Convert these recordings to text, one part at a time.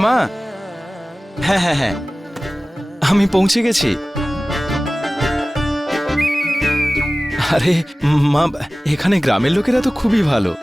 হ্যাঁ মা। হ্যাঁ হ্যাঁ হ্যাঁ। আমি পৌঁছে গেছি। আরে মা এখানে গ্রামের লোকেরা তো খুবই ভালো।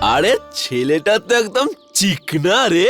আরে ছেলেটা তো একদম চিকনা রে।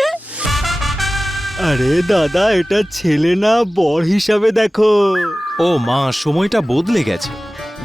আরে দাদা এটা ছেলে না বর হিসাবে দেখো। ও মা সময়টা বদলে গেছে।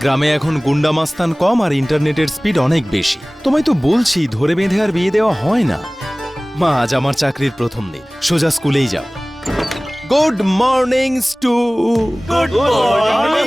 গ্রামে এখন গুন্ডা মাস্তান কম আর ইন্টারনেটের স্পিড অনেক বেশি। তোমায় তো বলছি ধরে বেঁধে আর বিয়ে দেওয়া হয় না। মা আজ আমার চাকরির প্রথম দিন। সোজা স্কুলেই যাও। Good morning to good morning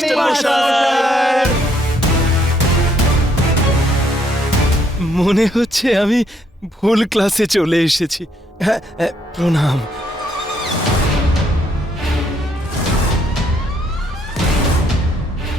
মনে হচ্ছে আমি ভুল ক্লাসে চলে এসেছি। হ্যাঁ হ্যাঁ, প্রণাম।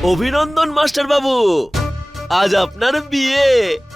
অভিনন্দন মাস্টার বাবু আজ আপনার বিয়ে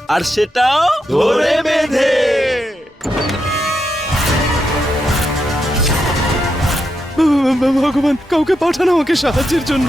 আর সেটাও ধরে বেঁধে। ভগবান কাউকে পাঠানো আমাকে সাহায্যের জন্য।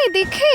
সাবধানে দেখে?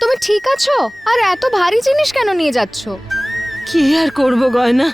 তুমি ঠিক আছো? আর এত ভারী জিনিস কেন নিয়ে যাচ্ছ? কি আর করব গয়না?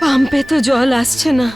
পাম্পে তো জল আসছে না।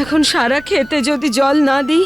এখন সারা খেতে যদি জল না দিই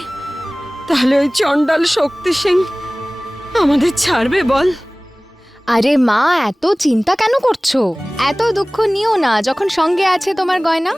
তাহলে ওই চণ্ডাল শক্তি সিং আমাদের ছাড়বে বল। আরে মা এত চিন্তা কেন করছ? এত দুঃখ নিও না যখন সঙ্গে আছে তোমার গয়না।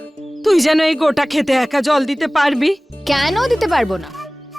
তুই যেন এই গোটা খেতে একা জল দিতে পারবি। কেন দিতে পারব না?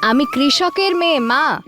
আমি কৃষকের মেয়ে মা।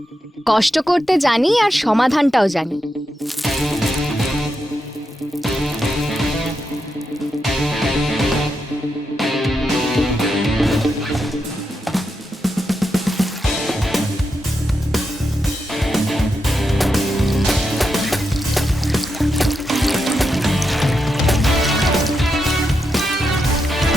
কষ্ট করতে জানি আর সমাধানটাও জানি।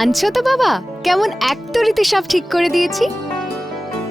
মানছো তো বাবা? কেমন একতরিতে সব ঠিক করে দিয়েছি?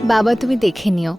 বাবা, তুমি দেখে নিও।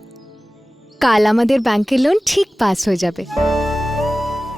কাল আমাদের ব্যাংকের লোন ঠিক পাস হয়ে যাবে।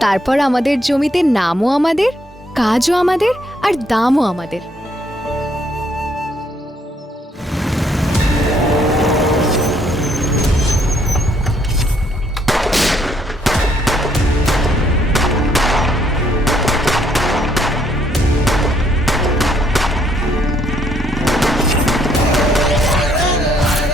তারপর আমাদের জমিতে নামও আমাদের, কাজও আমাদের, আর দামও আমাদের।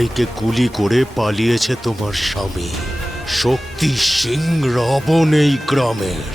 ভাইকে গুলি করে পালিয়েছে তোমার স্বামী। শক্তি সিং রাবণ এই গ্রামের,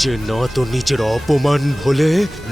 যে না তো নিজের অপমান ভোলে,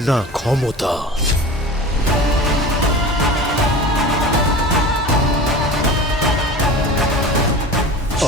না ক্ষমতা।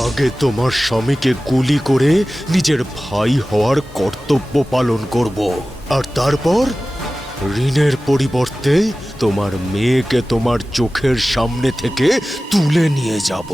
আগে তোমার স্বামীকে গুলি করে নিজের ভাই হওয়ার কর্তব্য পালন করব, আর তারপর ঋণের পরিবর্তে তোমার মেয়েকে তোমার চোখের সামনে থেকে তুলে নিয়ে যাব।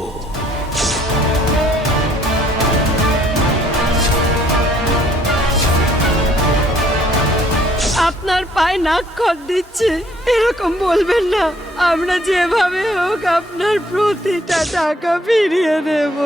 আপনার পায়ে নাক খত দিচ্ছে এরকম বলবেন না। আমরা যেভাবে হোক আপনার প্রতিটা টাকা ফিরিয়ে দেব।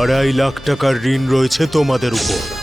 আড়াই লাখ টাকার ঋণ রয়েছে তোমাদের উপর।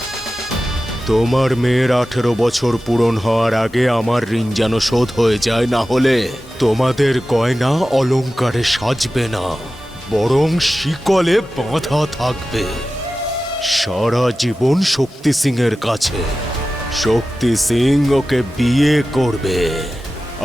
তোমার মেয়ের আঠেরো বছর পূরণ হওয়ার আগে আমার ঋণ যেন শোধ হয়ে যায়, না হলে তোমাদের গয়না অলংকারে সাজবে না, বরং শিকলে বাঁধা থাকবে। সারা জীবন শক্তি সিং এর কাছে, শক্তি সিং ওকে বিয়ে করবে,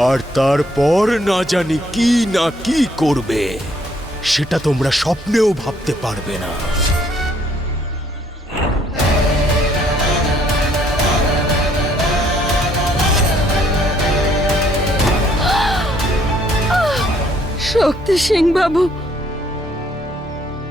আর তারপর না জানি কি না কি করবে, সেটা তোমরা স্বপ্নেও ভাবতে পারবে না। শক্তি সিং বাবু।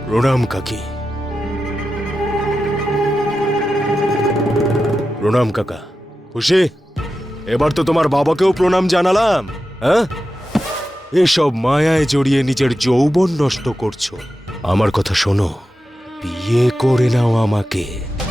প্রণাম কাকি। প্রণাম কাকা। খুশি? এবার তো তোমার বাবাকেও প্রণাম জানালাম হ্যাঁ? এসব মায়ায় জড়িয়ে নিজের যৌবন নষ্ট করছ। আমার কথা শোনো, বিয়ে করে নাও আমাকে।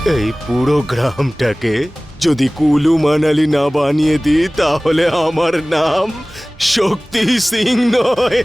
এই পুরো গ্রামটাকে যদি কুলু মানালি না বানিয়ে দিই তাহলে আমার নাম শক্তি সিং নয়।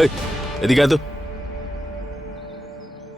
এই, এদিকে তো।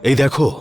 এই দেখো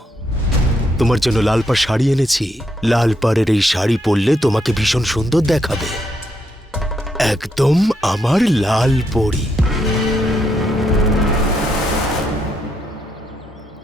তোমার জন্য লাল পাড় শাড়ি এনেছি। লাল পাড়ের এই শাড়ি পরলে তোমাকে ভীষণ সুন্দর দেখাবে। একদম আমার লাল পরি।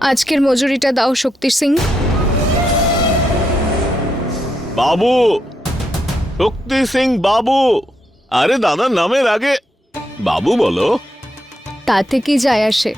আজকের মজুরিটা দাও শক্তি সিং। বাবু। শক্তি সিং বাবু। আরে দাদার নামের আগে। বাবু বলো। তাতে কি যায় আসে?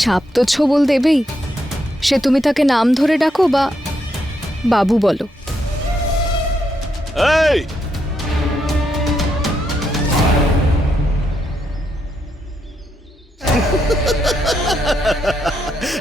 সাপ তো ছবল দেবেই। সে তুমি তাকে নাম ধরে ডাকো বা বাবু বলো। এই!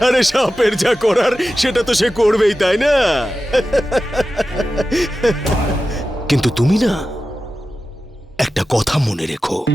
আরে সাপের যা করার সেটা তো সে করবেই তাই না? কিন্তু তুমি না একটা কথা মনে রেখো।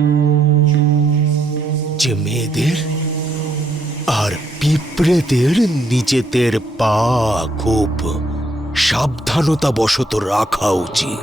যে মেয়েদের আর পিঁপড়েদের নিজেদের পা খুব সাবধানতা বশত রাখা উচিত।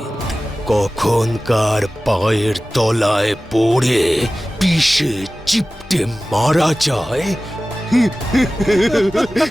কখন কার পায়ের তলায় পড়ে পিষে চিপটে মারা যায়।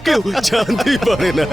কেউ জানতেই পারে না।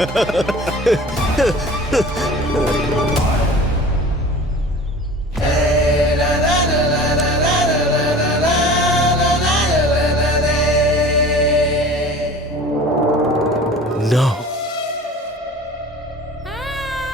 নাও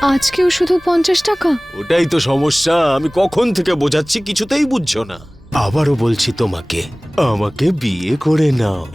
আজকেও শুধু পঞ্চাশ টাকা? ওটাই তো সমস্যা। আমি কখন থেকে বোঝাচ্ছি কিছুতেই বুঝছ না। আবারও বলছি তোমাকে আমাকে বিয়ে করে নাও।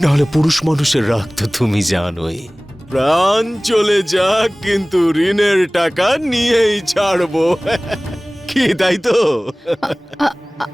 নাহলে পুরুষ মানুষের রাগ তো তুমি জানোই। প্রাণ চলে যাক কিন্তু ঋণের টাকা নিয়েই ছাড়বো। কি তাই তো?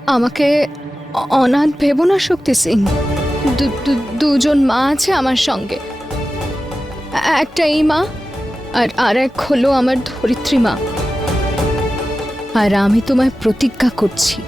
আমাকে অনাথ ভেবো না শক্তি সিং দুজন মা আছে আমার সঙ্গে। একটা এই মা, আর আর এক হলো আমার ধরিত্রী মা। আর আমি তোমায় প্রতিজ্ঞা করছি,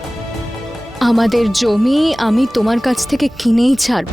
আমাদের জমি আমি তোমার কাছ থেকে কিনেই ছাড়ব।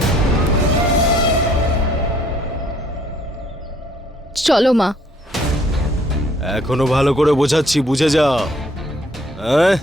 চলো মা। এখনও ভালো করে বোঝাচ্ছি, বুঝে যাও। হ্যাঁ?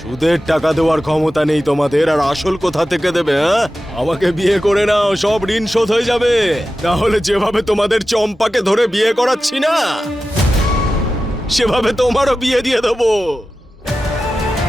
সুদের টাকা দেওয়ার ক্ষমতা নেই তোমাদের, আর আসল কোথা থেকে দেবে হ্যাঁ? আমাকে বিয়ে করে নাও, সব ঋণ শোধ হয়ে যাবে। তাহলে যেভাবে তোমাদের চম্পাকে ধরে বিয়ে করাচ্ছি না, সেভাবে তোমারও বিয়ে দিয়ে দেবো।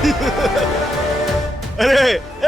আরে,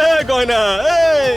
এ, গয়না এই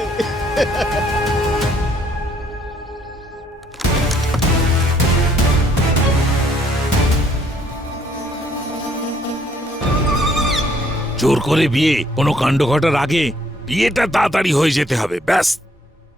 জোর করে বিয়ে কোনো কাণ্ড ঘটার আগে বিয়েটা তাড়াতাড়ি হয়ে যেতে হবে ব্যাস।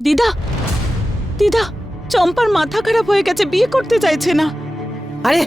দিদা দিদা চম্পার মাথা খারাপ হয়ে গেছে বিয়ে করতে চাইছে না। আরে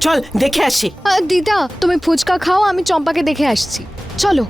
চল দেখে আসি। দিদা তুমি ফুচকা খাও আমি চম্পাকে দেখে আসছি। চলো।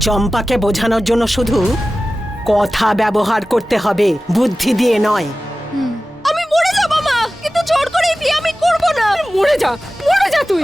চম্পাকে বোঝানোর জন্য শুধু কথা ব্যবহার করতে হবে বুদ্ধি দিয়ে নয়। আমি মরে যাব মা! কিন্তু জোর করে বিয়ে আমি করব না। মরে যা মরে যা তুই।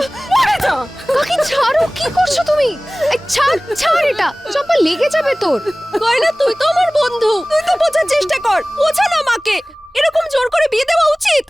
যা কাকি ছাড়ো কি করছ তুমি? এই, ছাড় ছাড় এটা চম্পা লেগে যাবে তোর। গয়না তুই তো আমার বন্ধু। তুই তো বোঝার চেষ্টা কর বোঝা না মাকে এরকম জোর করে বিয়ে দেওয়া উচিত?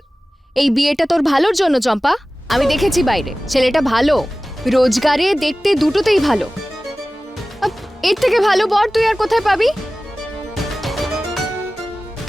এই বিয়েটা তোর ভালোর জন্য চম্পা। আমি দেখেছি বাইরে ছেলেটা ভালো। রোজগারে দেখতে দুটোতেই ভালো। এর থেকে ভালো বর তুই আর কোথায় পাবি?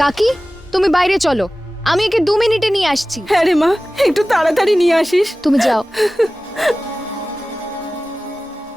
কাকি তুমি বাইরে চলো। আমি একে দু মিনিটে নিয়ে আসছি। হ্যাঁ রে মা একটু তাড়াতাড়ি নিয়ে আসিস। তুমি যাও।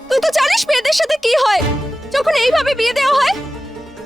তুই তো জানিস মেয়েদের সাথে কি হয়? যখন এইভাবে বিয়ে দেওয়া হয়,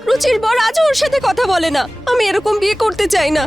রুচির বর আজও ওর সাথে কথা বলে না। আমি এরকম বিয়ে করতে চাই না।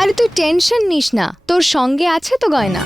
আরে তুই টেনশন নিস না, তোর সঙ্গে আছে তো গয়না।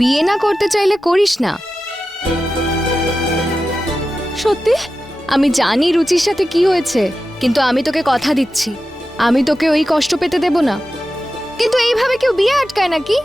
বিয়ে না করতে চাইলে করিস না। সত্যি? আমি জানি রুচির সাথে কি হয়েছে, কিন্তু আমি তোকে কথা দিচ্ছি। আমি তোকে ওই কষ্ট পেতে দেব না। কিন্তু এইভাবে কেউ বিয়ে আটকায় নাকি?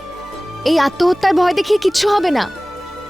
এই আত্মহত্যার ভয় দেখিয়ে কিচ্ছু হবে না।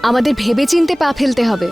আমাদের ভেবে চিনতে পা ফেলতে হবে।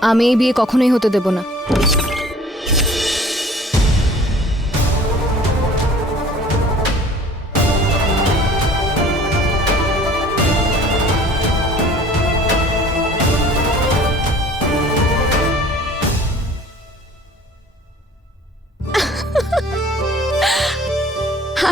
আমি এই বিয়ে কখনোই হতে দেব না।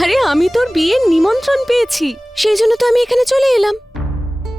আরে আমি তোর বিয়ের নিমন্ত্রণ পেয়েছি। সেই জন্য তো আমি এখানে চলে এলাম।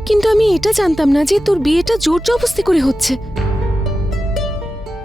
কিন্তু আমি এটা জানতাম না যে তোর বিয়েটা জোর জবস্তি করে হচ্ছে।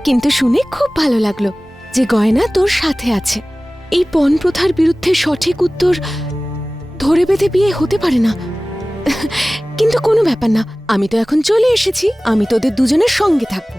কিন্তু শুনে খুব ভালো লাগল যে গয়না তোর সাথে আছে। এই পণ প্রথার বিরুদ্ধে সঠিক উত্তর ধরে বেঁধে বিয়ে হতে পারে না। কিন্তু কোনো ব্যাপার না আমি তো এখন চলে এসেছি আমি তোদের দুজনের সঙ্গে থাকব।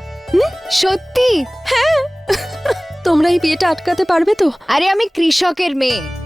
সত্যি? হ্যাঁ। তোমরা এই বিয়েটা আটকাতে পারবে তো? আরে আমি কৃষকের মেয়ে।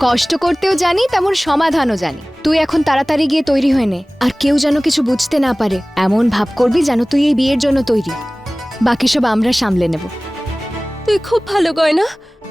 কষ্ট করতেও জানি, তেমন সমাধানও জানি। তুই এখন তাড়াতাড়ি গিয়ে তৈরি হয়ে নে, আর কেউ যেন কিছু বুঝতে না পারে। এমন ভাব করবি যেন তুই এই বিয়ের জন্য তৈরি। বাকি সব আমরা সামলে নেব। তুই খুব ভালো গয়না।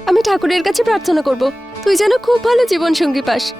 আমি ঠাকুরের কাছে প্রার্থনা করব। তুই যেন খুব ভালো জীবন সঙ্গী পাস।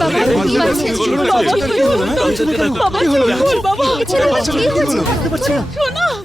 বাবা কি হয়েছে? বাবা, বাবা, কি হয়েছে?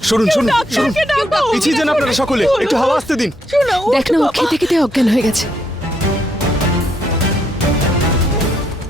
শুনুন শুনুন শুনুন। পিছিয়ে যান আপনারা সকলে। একটু হাওয়া আসতে দিন। দেখ না ও খেতে খেতে অজ্ঞান হয়ে গেছে।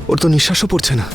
ওর তো নিঃশ্বাসও পড়ছে না।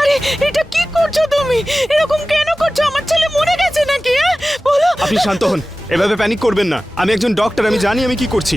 আরে এটা কি করছ তুমি? এরকম কেন করছ? আমার ছেলে মরে গেছে নাকি হ্যাঁ? বলো। আপনি শান্ত হন। এভাবে প্যানিক করবেন না। আমি একজন ডক্টর আমি জানি আমি কি করছি।